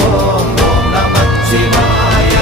நமச்சிவாய ஓம் ஓம் நமச்சிவாய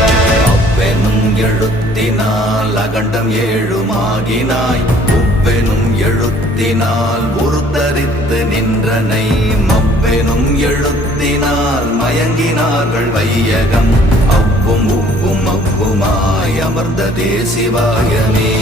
அவ்வெனும் எழுத்தினால் அகண்டம் ஏழுமாகினாய். உவ்வெனும் எழுத்தினால் உருத்தரித்து நின்றனை. மவ்வெனும் எழுத்தினால் மயங்கினார்கள் வையகம். அவ்வும் உவ்வும் அவ்வுமாய் அமர்ந்த தேசிவாயமே